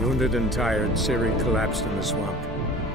Wounded and tired, Ciri collapsed in the swamp.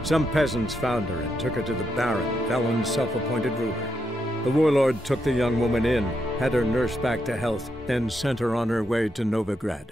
Some peasants found her and took her to the Baron, Velen's self-appointed ruler. The warlord took the young woman in, had her nursed back to health, then sent her on her way to Novigrad.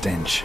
Stench.